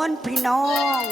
วนพี่น้อง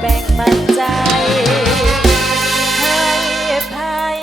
แบ่งปันใจให้ภัย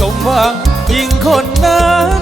สมหวังยิ่งคนนั้น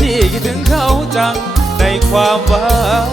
ที่คิดถึงเขาจังในความหวัง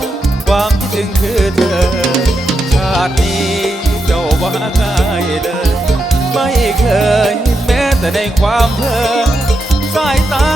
ความคิดถึงคือเธอ ชาตินี้เจ้าว่าง่ายเลย ไม่เคยแม้แต่ในความเพลินสายตา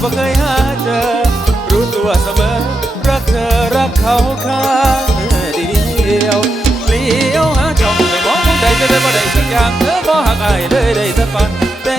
ไม่เคยหาเจอ รู้ตัวเสมอ รักเธอรักเขาข้าเดียวเลี้ยวหาจ้องไม่มองคงใดจะได้บ่ได้สักอย่างเธอบ่หักอ้ายเลยได้สักปัน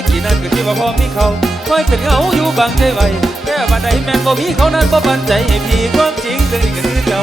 ที่นั่นก็ที่ว่าพ่อมีเขาคอยเป็นเหงาอยู่บางใจไว้แค่วันใดแม่นบ่มีเขานั้นบ่ปันใจให้พี่ความจริงเจองนี้ก็คือเจ้า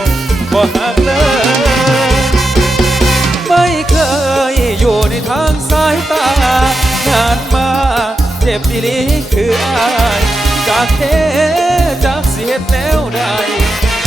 บ่หักเลยไม่เคยอยู่ในทางสายตานานมาเจ็บดีลีคืออายจากเทจากเสียแล้วได้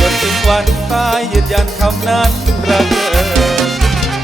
จนถึงวันตายยืนยันคำนั้นรักเธอ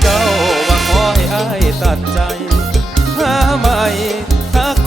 เจ้าว่าขอให้อายตัดใจ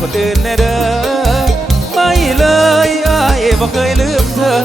คนอื่นแน่เด้อไม่เลยไอ้ายบ่เคยลืมเธอ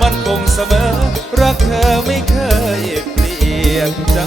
มันคงเสมอ รักเธอไม่เคยเปลี่ยนใจ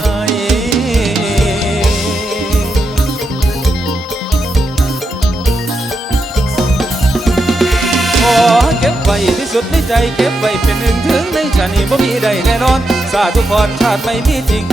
ขอเก็บไว้ที่สุดในใจเก็บไว้เป็นหนึ่งถึงในชาตินี้บ่มีใดแน่นอน สาธุพรชาติไม่มีจริง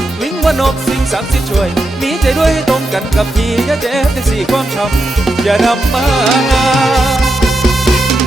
ว่านกสิ่งศักดิ์สิทธิ์ช่วย มีใจด้วยให้ตรงกันกับพี่อย่าเจ็บจังสี่ความช้ำอย่านำมา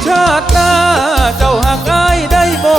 ชาติหน้าเจ้าหากอายได้บ่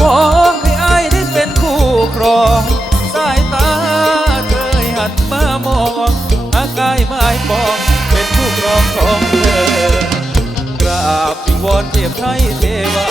ขอให้อายได้เป็นคู่ครองสายตาเคยหันมามองหากอายไม่มอง เป็นคู่ครองของเธอกราบวิงวอนเทียบไทยเทวา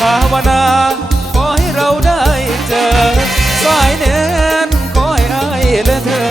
ภาวนน้า ได้เจอสายแนนขอให้อายและเธอ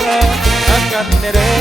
รักกันเด้อ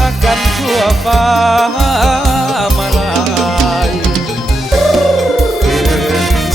รักกันชั่วฟ้ามาลาย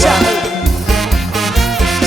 ใจ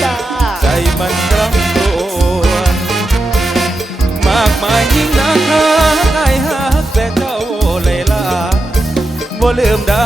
จ้าใจมันรักรวนมากมายยิ่งนักหาไอ้หักแต่เจ้าเลยลาบ่ลืมได้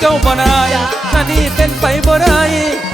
เจ้าบ่นายจ้านี้เป็นไปบ่ได้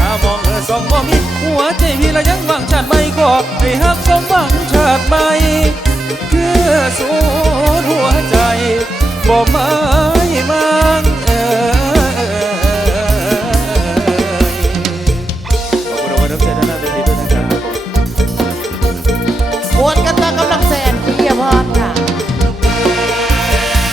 ถ้ามองเธอสองมองมีหัวใจพี่ละยังหวังชาติไม่ก็ให้หักสมหวังชาติไม่คือสูนหัวใจบ่ไม่มังเออ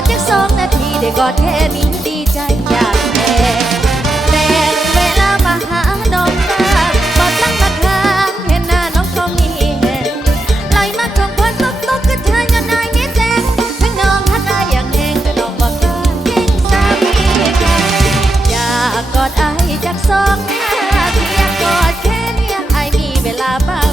อดจากสองนาทีได้กอดแค่นี้ดีใจอยากแท้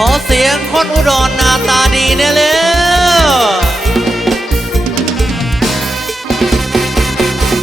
ขอเสียงคนอุดรหน้าตาดีเนี่ยเร็ว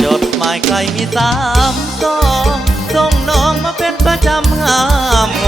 จดหมายใครมีสามซองส่งน้องมาเป็นประจำห้ามโง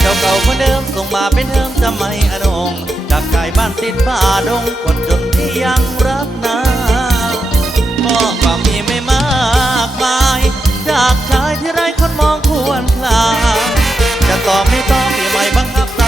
เจ้าเก่าคนเดิมส่งมาเป็นเทิมจะไม่อนงจากกายบ้านติดป่าดงคนจนที่ยังรักนาก็ความมีไม่มากมาย จากชายที่ไร้คนมองควรคลาจะตอบไม่ตอบพี่ไม่บังคับ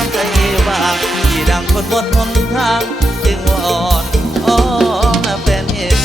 างที่ดังคนบนหนทางจึงวอ่อนอ้อนเป็นเหตุ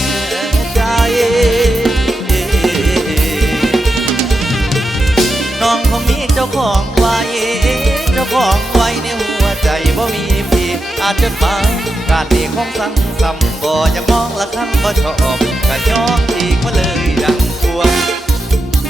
ใจน้องเขามีเจ้าของไว้เจ้าของไว้ในหัวใจบ่มีพี่อาจจดหมายการดีของสั่งซ้ำบ่อยังมองละคันบ่ชอบก็ย้อนอีกมาเลยดังพวง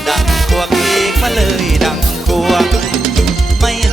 ดังควงอีกมาเลยดังควง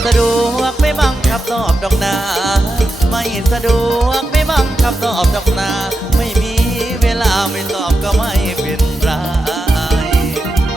สะดวกไม่บังคับตอบดอกนา ไม่สะดวกไม่บังคับตอบดอกนา ไม่มีเวลาไม่ตอบก็ไม่เป็นไร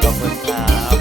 ขอบคุครับ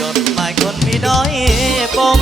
จดหมายคนมีน้อยปม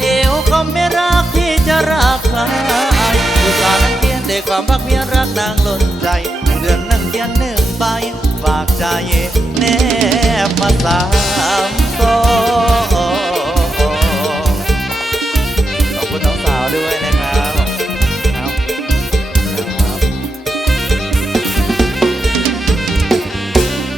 เอวก็ไม่รักที่จะรักใครผู้สาห์นั่งเพียนด้วความพักเพียรรักนาง บมาสามสองขอบคุณน้องสาวด้วยนะครับครับครับ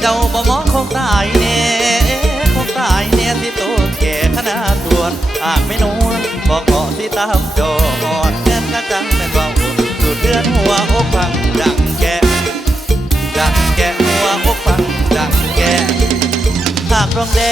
เจ้าบ่มองของตายเน่ของตายเน่ที่ตัวแก่ขนาดตัวนอางไม่นวนบอกาะที่ตามจอหอดแน่นนะจังแต่กองหุ่นสุดเดือนหัวอกพังดังแกะดังแกะ โรงแด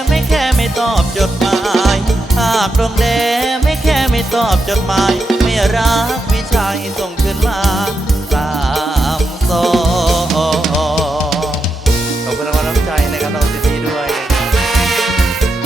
มไม่แค่ไม่ตอบจดหมายหากโรงแดมไม่แค่ไม่ตอบจดหมาย ไม่รักวิชายส่งขึ้นมาสามสองขอบคุณรางวัลน้ำใจนะครับน้องซินี่ด้วย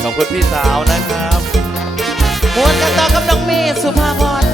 ขอบคุณพี่สาวนะครับมวนกันต่อกับน้องเมย์สุภาพร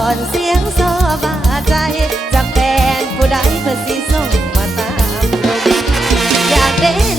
อนเสียงซอบาใจจากแฟนผู้ใดเพื่อสีส่งมาตามอยากได้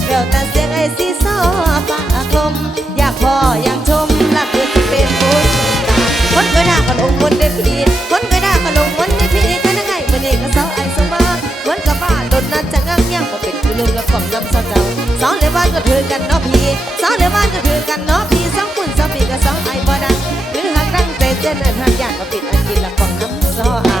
องจำสาวเจ้าสองเลวานก็ถือกันเนาะพี่สองเลวานก็ถือกันเนาะพี่สองคุณสองพี่ก็สองไอ้บ่ดังหรือหากรังใจเต้นอันหักยากก็ติดอันกินละปองน้ำซออาะ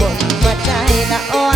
บนหัวใจละอ่อน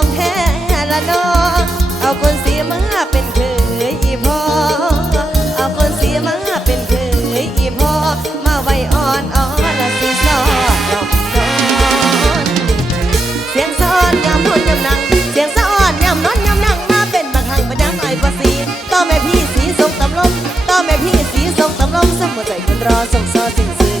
ส่งตำลงส่งหัวใจคนรอส่งซอสิ่งซึ่ง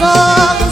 ส่ง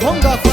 黄的。